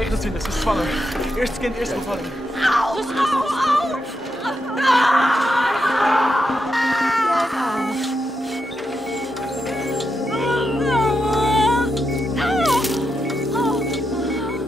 29, ze is zwanger. Eerste kind, eerste bevalling.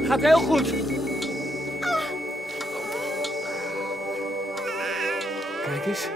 Gaat heel goed. Kijk eens.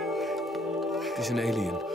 Het is een alien.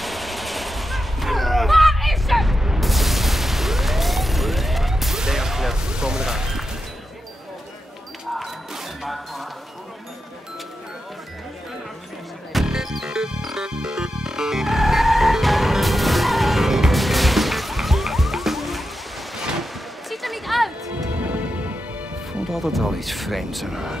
Vond altijd al iets vreemds aan haar.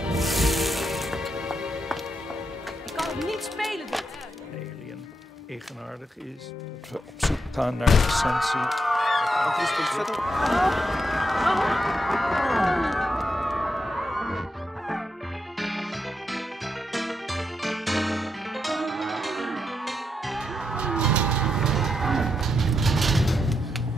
Ik kan het niet spelen, dit. alien eigenaardig is. Dat we op zoek gaan naar essentie. Het is ontzettend.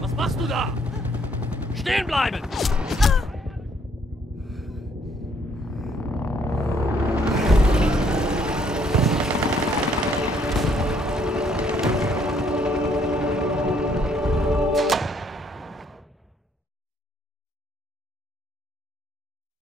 Was machst du da? Stehen bleiben! Ah!